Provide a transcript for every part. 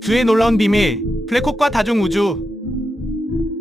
두의 놀라운 비밀, 블랙홀과 다중우주.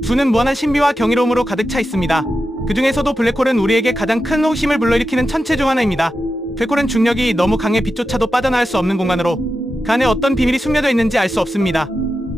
두는 무한한 신비와 경이로움으로 가득 차 있습니다. 그 중에서도 블랙홀은 우리에게 가장 큰 호기심을 불러일으키는 천체 중 하나입니다. 블랙홀은 중력이 너무 강해 빛조차도 빠져나갈 수 없는 공간으로 그 안에 어떤 비밀이 숨겨져 있는지 알 수 없습니다.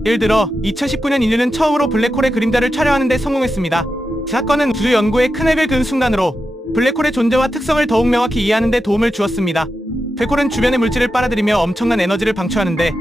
예를 들어 2019년 인류는 처음으로 블랙홀의 그림자를 촬영하는 데 성공했습니다. 이 사건은 우주 연구에 큰 획을 그은 순간으로 블랙홀의 존재와 특성을 더욱 명확히 이해하는 데 도움을 주었습니다. 블랙홀은 주변의 물질을 빨아들이며 엄청난 에너지를 방출하는데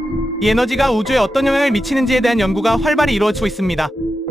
이 에너지가 우주에 어떤 영향을 미치는지에 대한 연구가 활발히 이루어지고 있습니다.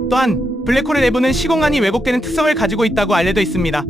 또한 블랙홀의 내부는 시공간이 왜곡되는 특성을 가지고 있다고 알려져 있습니다.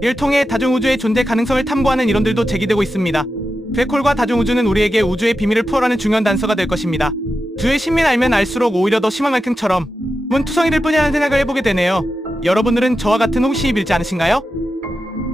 이를 통해 다중우주의 존재 가능성을 탐구하는 이론들도 제기되고 있습니다. 블랙홀과 다중우주는 우리에게 우주의 비밀을 풀어가는 중요한 단서가 될 것입니다. 두의 신비를 알면 알수록 오히려 더 심한 만큼처럼 문투성이를 뿐이라는 생각을 해보게 되네요. 여러분들은 저와 같은 호기심이 밀지 않으신가요?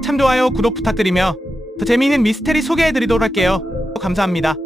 참 좋아요, 구독 부탁드리며 더 재미있는 미스테리 소개해드리도록 할게요. 감사합니다.